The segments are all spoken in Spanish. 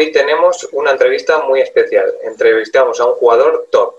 Hoy tenemos una entrevista muy especial. Entrevistamos a un jugador top.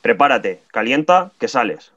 Prepárate, calienta, que sales.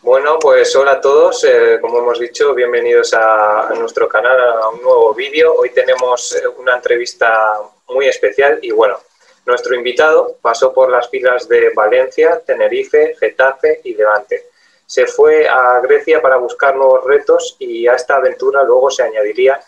Bueno, pues hola a todos. Eh, como hemos dicho, bienvenidos a, nuestro canal, a un nuevo vídeo. Hoy tenemos eh, una entrevista muy especial y bueno, nuestro invitado pasó por las filas de Valencia, Tenerife, Getafe y Levante. Se fue a Grecia para buscar nuevos retos y a esta aventura luego se añadiría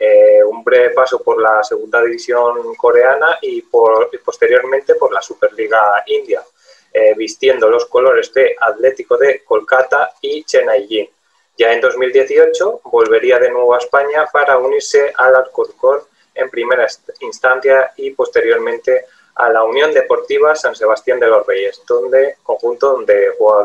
eh, un breve paso por la segunda división coreana y, por, posteriormente por la Superliga India. Eh, vistiendo los colores de Atlético de Kolkata y Chennai. Ya en 2018 volvería de nuevo a España para unirse al Alcorcón en primera instancia y posteriormente a la Unión Deportiva San Sebastián de los Reyes, donde conjunto donde juega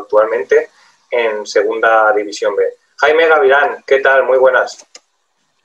actualmente en Segunda División B. Jaime Gavilán, ¿qué tal? Muy buenas.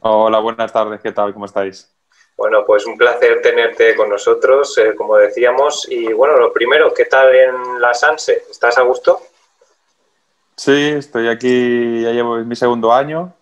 Hola, buenas tardes, ¿qué tal? ¿Cómo estáis? Bueno, pues un placer tenerte con nosotros, eh, como decíamos. Y bueno, lo primero, ¿qué tal en la Sanse? ¿Estás a gusto? Sí, estoy aquí, ya llevo mi segundo año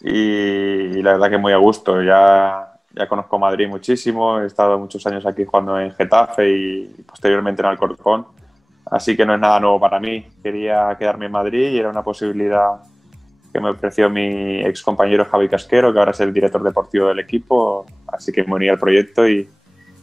y, la verdad que muy a gusto. Ya, ya conozco Madrid muchísimo, he estado muchos años aquí jugando en Getafe y posteriormente en Alcorcón, así que no es nada nuevo para mí. Quería quedarme en Madrid y era una posibilidad que me ofreció mi ex compañero Javi Casquero, que ahora es el director deportivo del equipo, así que me uní al proyecto y,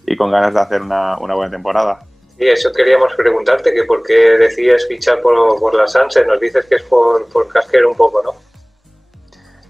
y con ganas de hacer una, una, buena temporada. Y eso queríamos preguntarte, que por qué decides fichar por, por la Sanse, nos dices que es por, por, Casquero un poco, ¿no?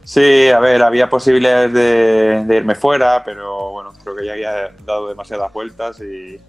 Sí, a ver, había posibilidades de, de, irme fuera, pero bueno, creo que ya había dado demasiadas vueltas y,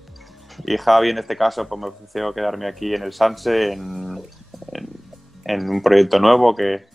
y Javi en este caso pues me ofreció quedarme aquí en el Sanse en, en, en un proyecto nuevo que,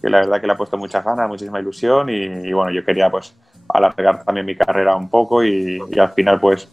que la verdad que le ha puesto muchas ganas, muchísima ilusión y, y bueno, yo quería pues alargar también mi carrera un poco y, y al final pues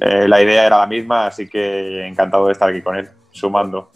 eh, la idea era la misma, así que encantado de estar aquí con él, sumando.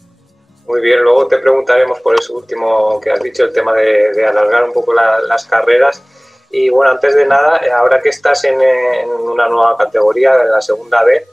Muy bien, luego te preguntaremos por eso último que has dicho, el tema de, de alargar un poco la, las carreras. Y bueno, antes de nada, ahora que estás en, en una nueva categoría, en la segunda B,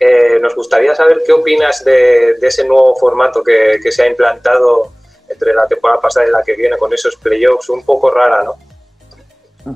eh, nos gustaría saber qué opinas de, ese nuevo formato que, se ha implantado entre la temporada pasada y la que viene con esos playoffs, un poco rara, ¿no?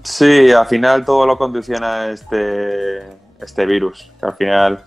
Sí, al final todo lo condiciona este, este virus. Al final,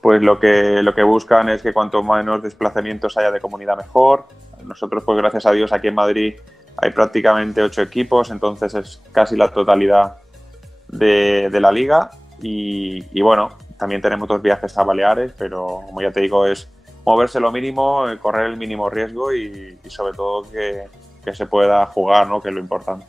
pues lo que, lo que buscan es que cuanto menos desplazamientos haya de comunidad mejor. Nosotros, pues gracias a Dios, aquí en Madrid hay prácticamente ocho equipos, entonces es casi la totalidad de, la liga. Y, bueno, también tenemos dos viajes a Baleares, pero como ya te digo, es moverse lo mínimo, eh, correr el mínimo riesgo y, y sobre todo que, que, se pueda jugar, ¿no? que es lo importante.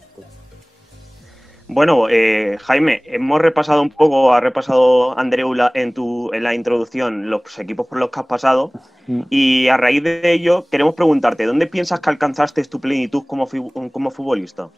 Bueno, eh, Jaime, hemos repasado un poco, ha repasado Andreu en, tu, en la introducción los equipos por los que has pasado mm. y a raíz de ello queremos preguntarte, ¿dónde piensas que alcanzaste tu plenitud como, como futbolista?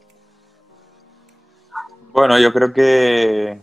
Bueno, yo creo que,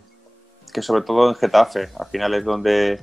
que sobre todo en Getafe, al final es donde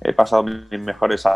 he pasado mis mejores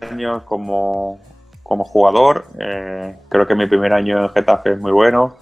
años como, como jugador. Eh, creo que mi primer año en Getafe es muy bueno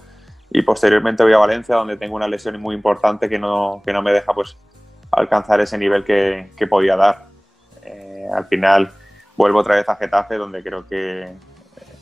y posteriormente voy a Valencia donde tengo una lesión muy importante que no, que no me deja pues alcanzar ese nivel que, que podía dar. Eh, al final vuelvo otra vez a Getafe donde creo que eh,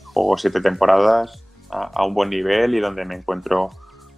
juego siete temporadas a, a un buen nivel y donde me encuentro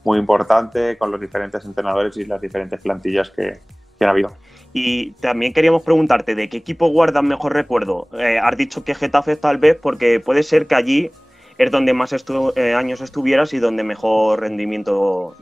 muy importante con los diferentes entrenadores y las diferentes plantillas que, que han habido. Y también queríamos preguntarte, ¿de qué equipo guardas mejor recuerdo? Eh, has dicho que Getafe tal vez, porque puede ser que allí es donde más estu eh, años estuvieras y donde mejor rendimiento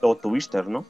obtuviste, ¿no?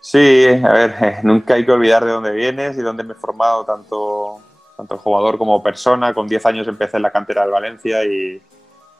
Sí, a ver, eh, nunca hay que olvidar de dónde vienes y dónde me he formado tanto, tanto jugador como persona. Con 10 años empecé en la cantera del Valencia y,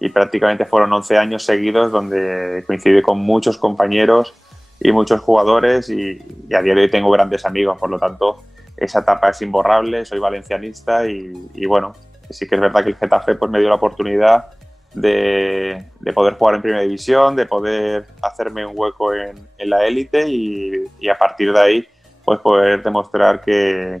y prácticamente fueron 11 años seguidos donde coincidí con muchos compañeros y muchos jugadores y, y, a día de hoy tengo grandes amigos, por lo tanto esa etapa es imborrable, soy valencianista y, bueno, sí que es verdad que el Getafe pues, me dio la oportunidad de, de, poder jugar en primera división, de poder hacerme un hueco en, la élite y, a partir de ahí pues poder demostrar que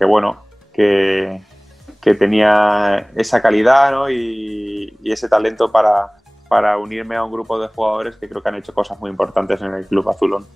bueno, que, que, tenía esa calidad ¿no? y, y ese talento para, para unirme a un grupo de jugadores que creo que han hecho cosas muy importantes en el club azulón.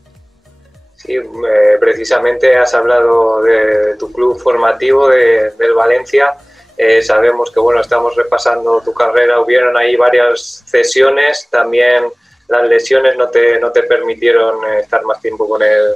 Sí, eh, precisamente has hablado de, tu club formativo, de, del Valencia. Eh, sabemos que bueno, estamos repasando tu carrera, hubieron ahí varias cesiones, también las lesiones no te, no te permitieron eh, estar más tiempo con el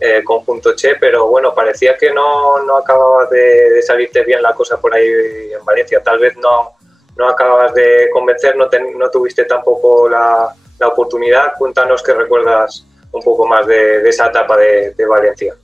eh, conjunto Che, pero bueno, parecía que no, no acababa de, salirte bien la cosa por ahí en Valencia. Tal vez no, no acababas de convencer, no, no tuviste tampoco la, la, oportunidad. Cuéntanos que recuerdas un poco más de, esa etapa de, Valencia.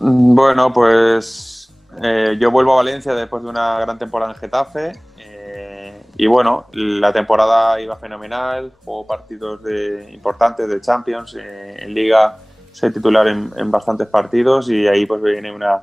Mm, bueno, pues eh, yo vuelvo a Valencia después de una gran temporada en Getafe. Eh, y bueno, la temporada iba fenomenal, juego partidos de, importantes de Champions, en Liga soy titular en, bastantes partidos y ahí pues viene una,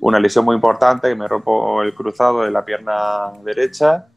una lesión muy importante que me rompo el cruzado de la pierna derecha.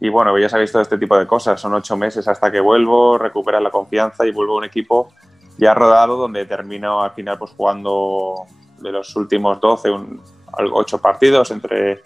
Y bueno, ya sabéis todo este tipo de cosas, son ocho meses hasta que vuelvo, recupero la confianza y vuelvo a un equipo ya rodado donde termino al final pues jugando de los últimos 12, un, 8 partidos entre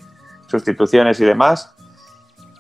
sustituciones y demás.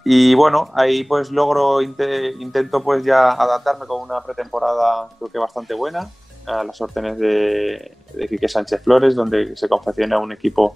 Y bueno, ahí pues logro, intento pues ya adaptarme con una pretemporada creo que bastante buena a las órdenes de, de Quique Sánchez Flores, donde se confecciona un equipo,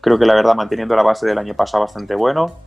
creo que la verdad, manteniendo la base del año pasado bastante bueno.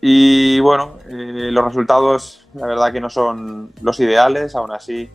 Y bueno, eh, los resultados, la verdad que no son los ideales, aún así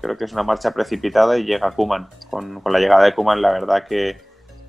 creo que es una marcha precipitada y llega Kuman. Con, la llegada de Kuman, la verdad que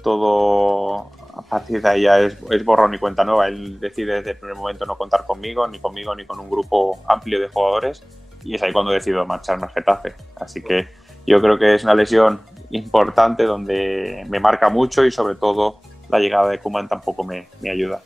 todo a partir de ahí ya es, es, borrón y cuenta nueva. Él decide desde el primer momento no contar conmigo, ni conmigo, ni con un grupo amplio de jugadores y es ahí cuando decido marcharme al Getafe. Así que yo creo que es una lesión importante donde me marca mucho y sobre todo la llegada de Kuman tampoco me, me ayuda.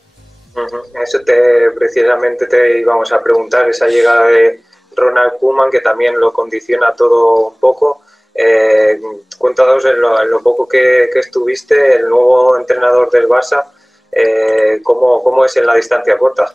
Eso te, precisamente te íbamos a preguntar, esa llegada de Ronald Kuman que también lo condiciona todo un poco. Eh, cuéntanos en lo, poco que, estuviste, el nuevo entrenador del Barça, eh, ¿cómo, ¿cómo es en la distancia corta?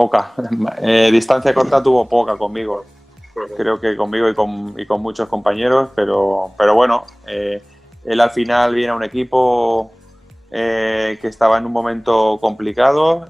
Poca. Eh, distancia corta tuvo poca conmigo. Creo que conmigo y con, y con muchos compañeros, pero, pero bueno, eh, él al final viene a un equipo eh, que estaba en un momento complicado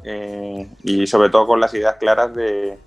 y sobre todo con las ideas claras de,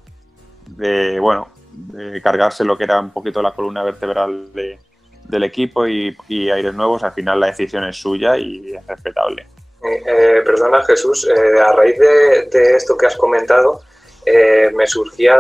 de, bueno, de cargarse lo que era un poquito la columna vertebral del equipo y, y aires nuevos. Al final la decisión es suya y es respetable. Eh, perdona Jesús, eh, a raíz de, esto que has comentado, eh, me surgía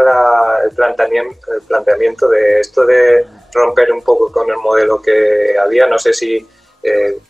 el, planteamiento, el planteamiento de esto de romper un poco con el modelo que había. No sé si,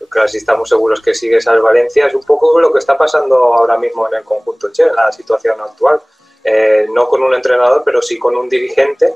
casi estamos seguros que sigues al Valencia. Es un poco lo que está pasando ahora mismo en el conjunto Che, en la situación actual. no con un entrenador, pero sí con un dirigente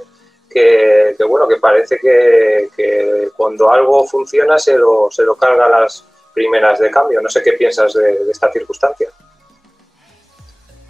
que, bueno, que parece que, que, cuando algo funciona se lo, se lo carga las primeras de cambio. No sé qué piensas de, esta circunstancia.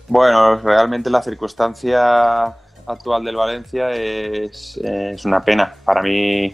Bueno, realmente la circunstancia actual del Valencia es, una pena. Para mí,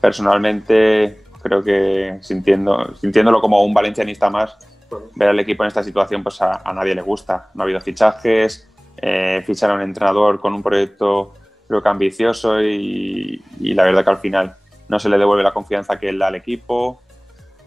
personalmente, creo que sintiendo, sintiéndolo como un valencianista más, ver al equipo en esta situación pues a, nadie le gusta. No ha habido fichajes, eh, fichar a un entrenador con un proyecto creo que ambicioso y, y, la verdad que al final no se le devuelve la confianza que él da al equipo.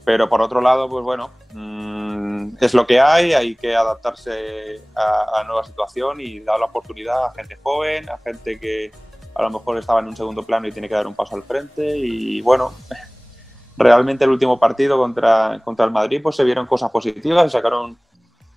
Pero por otro lado, pues bueno, mm, es lo que hay, hay que adaptarse a, la nueva situación y dar la oportunidad a gente joven, a gente que a lo mejor estaba en un segundo plano y tiene que dar un paso al frente. Y bueno, realmente el último partido contra, contra el Madrid pues se vieron cosas positivas, se sacaron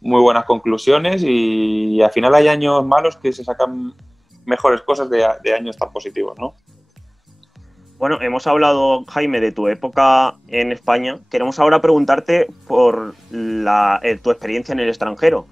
muy buenas conclusiones y, al final hay años malos que se sacan mejores cosas de, de años tan positivos, ¿no? Bueno, hemos hablado, Jaime, de tu época en España. Queremos ahora preguntarte por eh, tu experiencia en el extranjero.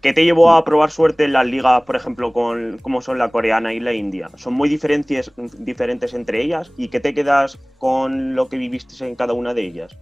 ¿Qué te llevó a probar suerte en las ligas, por ejemplo, con como son la coreana y la india? ¿Son muy diferentes, diferentes entre ellas? ¿Y qué te quedas con lo que viviste en cada una de ellas?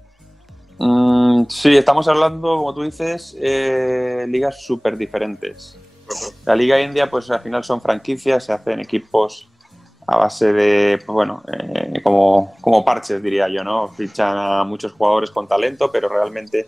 Mm, sí, estamos hablando, como tú dices, eh, ligas súper diferentes. La liga india, pues al final son franquicias, se hacen equipos a base de, pues bueno, eh, como, como parches diría yo, ¿no? Fichan a muchos jugadores con talento, pero realmente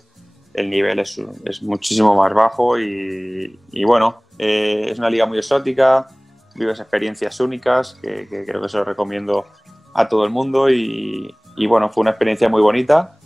el nivel es, es muchísimo más bajo y, y bueno, eh, es una liga muy exótica, vives experiencias únicas que, creo que se lo recomiendo a todo el mundo y, y bueno, fue una experiencia muy bonita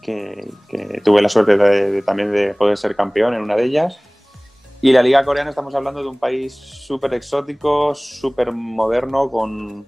que, tuve la suerte de, también de poder ser campeón en una de ellas y la liga coreana estamos hablando de un país súper exótico, súper moderno, con,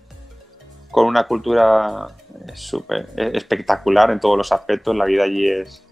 con, una cultura eh, súper eh, espectacular en todos los aspectos. La vida allí es,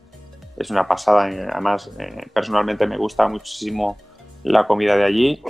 es una pasada. Además, eh, personalmente me gusta muchísimo la comida de allí.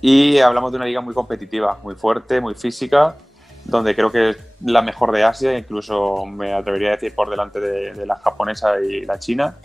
Y hablamos de una liga muy competitiva, muy fuerte, muy física, donde creo que es la mejor de Asia, incluso me atrevería a decir por delante de, la japonesa y la china.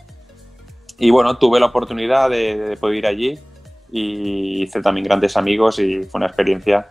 Y bueno, tuve la oportunidad de, poder ir allí y hice también grandes amigos y fue una experiencia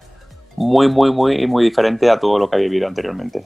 muy, muy, muy, muy diferente a todo lo que había vivido anteriormente.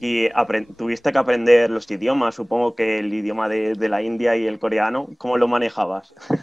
Y tuviste que aprender los idiomas, supongo que el idioma de, de la India y el coreano, ¿cómo lo manejabas?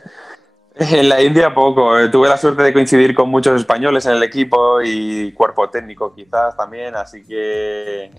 En la India poco. Eh, tuve la suerte de coincidir con muchos españoles en el equipo y cuerpo técnico quizás también, así que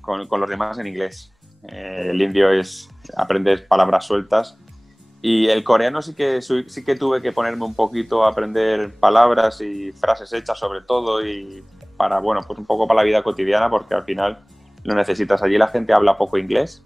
con, los demás en inglés. Eh, el indio es aprendes palabras sueltas y el coreano sí que sí que tuve que ponerme un poquito a aprender palabras y frases hechas sobre todo y para bueno pues un poco para la vida cotidiana porque al final lo necesitas. Allí la gente habla poco inglés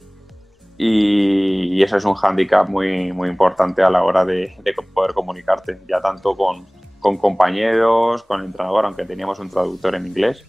y, eso es un hándicap muy, muy importante a la hora de, poder comunicarte, ya tanto con, con, compañeros, con el entrenador, aunque teníamos un traductor en inglés.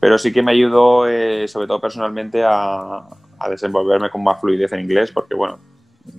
Pero sí que me ayudó, eh, sobre todo personalmente, a, a, desenvolverme con más fluidez en inglés, porque bueno,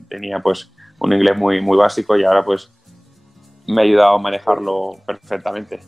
tenía pues un inglés muy, muy básico y ahora pues me ha ayudado a manejarlo perfectamente.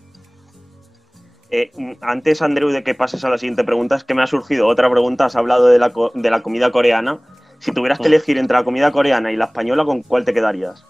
Eh, antes, Andrew, de que pases a la siguiente pregunta, es que me ha surgido otra pregunta. Has hablado de la, de la comida coreana. Si tuvieras que mm. elegir entre la comida coreana y la española, ¿con cuál te quedarías?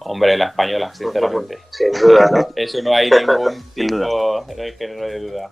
Hombre, la española, sinceramente. Sin duda, ¿no? Eso no hay ningún tipo que no de duda.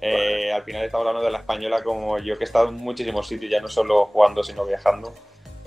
Eh, al final estamos hablando de la española como yo que he estado en muchísimos sitios, ya no solo jugando, sino viajando.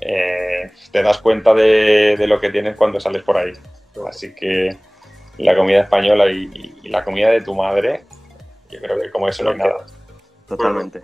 Eh, te das cuenta de, lo que tienes cuando sales por ahí. Así que la comida española y, y la comida de tu madre, yo creo que como eso no hay nada. Totalmente.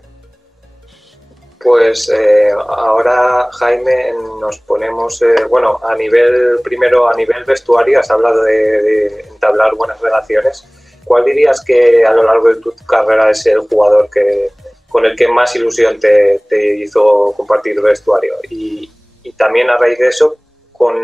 Pues eh, ahora, Jaime, nos ponemos, eh, bueno, a nivel, primero a nivel vestuario, has hablado de, entablar buenas relaciones. ¿Cuál dirías que a lo largo de tu carrera es el jugador que, con el que más ilusión te, hizo compartir vestuario? Y, también a raíz de eso, con,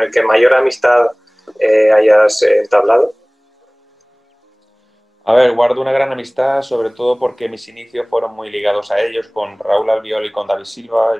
el que mayor amistad eh, hayas entablado. A ver, guardo una gran amistad, sobre todo porque mis inicios fueron muy ligados a ellos, con Raúl Albiol y con David Silva.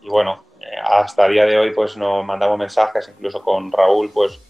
Y, bueno, eh, hasta el día de hoy pues nos mandamos mensajes, incluso con Raúl pues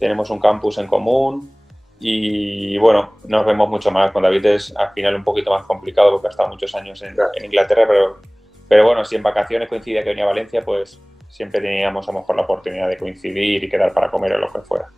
tenemos un campus en común. Y bueno, nos vemos mucho más. Con David es al final un poquito más complicado porque ha estado muchos años en, Inglaterra, pero, pero bueno, si en vacaciones coincidía que venía a Valencia, pues siempre teníamos a lo mejor la oportunidad de coincidir y quedar para comer o lo que fuera.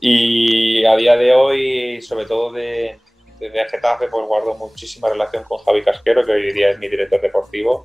Y a día de hoy, sobre todo de, desde Getafe, pues guardo muchísima relación con Javi Casquero, que hoy día es mi director deportivo,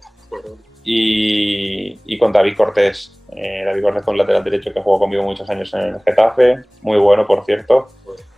y, con David Cortés. Eh, David Cortés con lateral derecho que jugó conmigo muchos años en el Getafe, muy bueno, por cierto.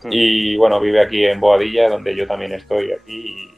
Y bueno, vive aquí en Boadilla, donde yo también estoy aquí, y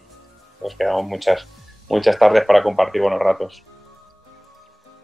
nos quedamos muchas, muchas tardes para compartir buenos ratos.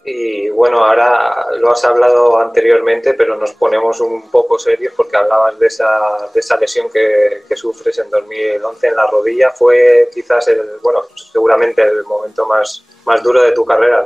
Y bueno, ahora lo has hablado anteriormente, pero nos ponemos un poco serios porque hablabas de esa, de esa lesión que, que, sufres en 2011 en la rodilla. Fue quizás, el, bueno, seguramente el momento más, más duro de tu carrera.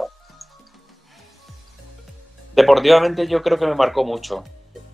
Deportivamente yo creo que me marcó mucho.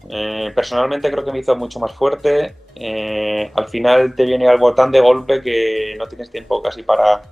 Eh, personalmente creo que me hizo mucho más fuerte. Eh, al final te viene algo tan de golpe que no tienes tiempo casi para,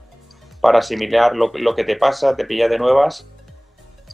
para asimilar lo, lo que te pasa, te pilla de nuevas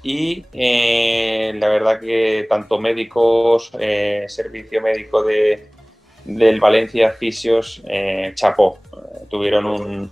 y eh, la verdad que tanto médicos, eh, servicio médico de, del Valencia Fisios, eh, chapó. tuvieron un,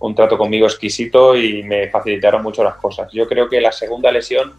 un, trato conmigo exquisito y me facilitaron mucho las cosas. Yo creo que la segunda lesión,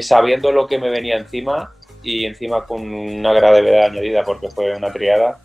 sabiendo lo que me venía encima y encima con una gravedad añadida porque fue una triada,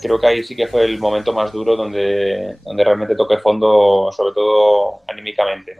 creo que ahí sí que fue el momento más duro donde, realmente toqué fondo, sobre todo anímicamente.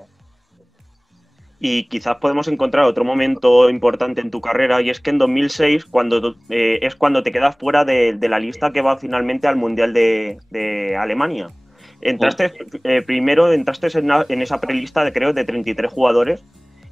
y quizás podemos encontrar otro momento importante en tu carrera y es que en 2006 cuando eh, es cuando te quedas fuera de, la lista que va finalmente al mundial de, Alemania entraste eh, primero entraste en, esa prelista de creo de 33 jugadores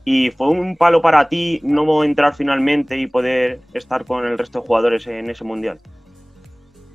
y fue un palo para ti no entrar finalmente y poder estar con el resto de jugadores en ese mundial.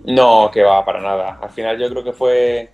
No que va para nada. Al final yo creo que fue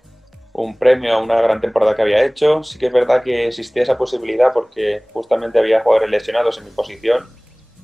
un premio a una gran temporada que había hecho. Sí que es verdad que existía esa posibilidad porque justamente había jugadores lesionados en mi posición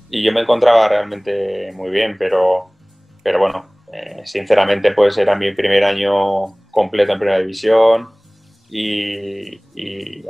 y yo me encontraba realmente muy bien, pero, pero bueno, eh, sinceramente pues era mi primer año completo en primera división y,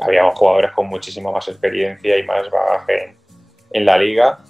habíamos jugadores con muchísima más experiencia y más bagaje en, la liga.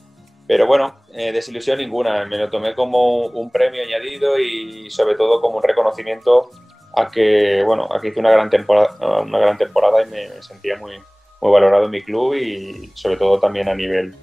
Pero bueno, eh, desilusión ninguna, me lo tomé como un premio añadido y sobre todo como un reconocimiento a que, bueno, a que hice una gran temporada, una gran temporada y me sentía muy, muy valorado en mi club y sobre todo también a nivel,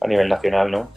a nivel nacional, ¿no?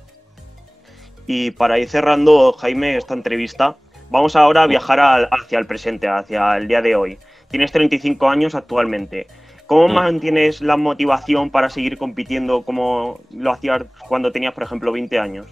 Y para ir cerrando, Jaime, esta entrevista, vamos ahora a viajar hacia el presente, hacia el día de hoy. Tienes 35 años actualmente. ¿Cómo mm. mantienes la motivación para seguir compitiendo como lo hacías cuando tenías, por ejemplo, 20 años?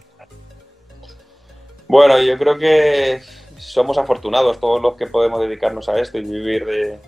Bueno, yo creo que somos afortunados todos los que podemos dedicarnos a esto y vivir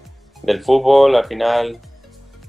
del fútbol. Al final,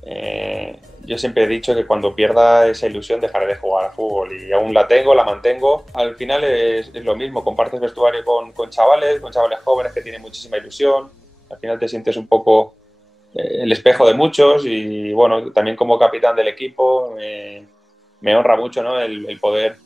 eh, yo siempre he dicho que cuando pierda esa ilusión dejaré de jugar a fútbol y aún la tengo, la mantengo. Al final es, lo mismo, compartes vestuario con, chavales, con chavales jóvenes que tienen muchísima ilusión. Al final te sientes un poco eh, el espejo de muchos y bueno, también como capitán del equipo me honra mucho ¿no? el, poder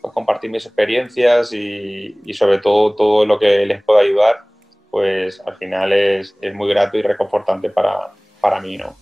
pues, compartir mis experiencias y, y, sobre todo todo lo que les pueda ayudar, pues al final es, es muy grato y reconfortante para, para mí, ¿no?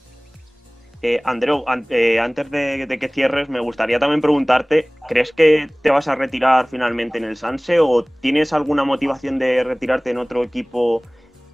Eh, Andreu, eh, antes de, que cierres, me gustaría también preguntarte, ¿crees que te vas a retirar finalmente en el Sanse o tienes alguna motivación de retirarte en otro equipo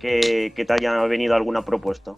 que, te haya venido alguna propuesta?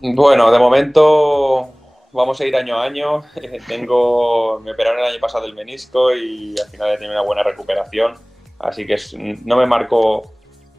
Bueno, de momento vamos a ir año a año. Tengo, me operaron el año pasado el menisco y al final he tenido una buena recuperación, así que no me marco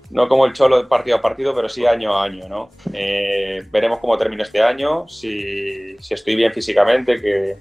no como el Cholo partido a partido, pero sí año a año, ¿no? Eh, veremos cómo termina este año, si, estoy bien físicamente, que,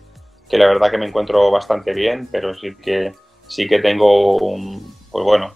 la verdad que me encuentro bastante bien, pero sí que, sí que tengo un, pues bueno,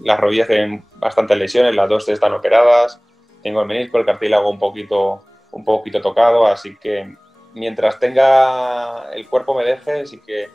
las rodillas tienen bastantes lesiones, las dos están operadas, tengo el menisco, el cartílago un poquito, un poquito tocado, así que mientras tenga el cuerpo me deje, sí que,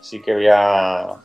sí que voy a,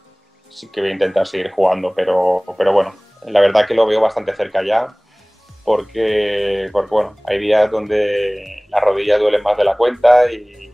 sí que voy a intentar seguir jugando, pero, pero bueno, la verdad que lo veo bastante cerca ya, porque, porque bueno, hay días donde la rodilla duele más de la cuenta y,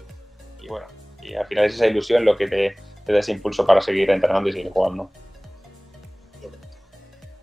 bueno, y al final es esa ilusión lo que te, da ese impulso para seguir entrenando y seguir jugando.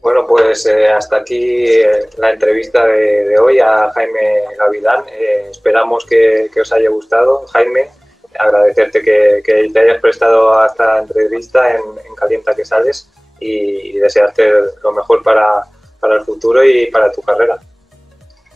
Bueno, pues eh, hasta aquí eh, la entrevista de, hoy a Jaime Gavidán. Eh, esperamos que, os haya gustado. Jaime, agradecerte que, te hayas prestado a esta entrevista en, en Calienta que sales y, desearte lo mejor para, para el futuro y para tu carrera.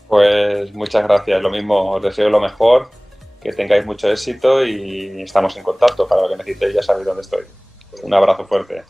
Pues muchas gracias, lo mismo, os deseo lo mejor, que tengáis mucho éxito y estamos en contacto. Para lo que necesitéis ya sabéis dónde estoy. Un abrazo fuerte.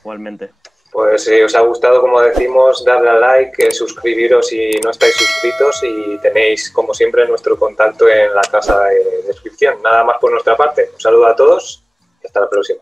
Igualmente. Pues si os ha gustado, como decimos, darle a like, suscribiros si no estáis suscritos y tenéis, como siempre, nuestro contacto en la casa de descripción. Nada más por nuestra parte. Un saludo a todos y hasta la próxima.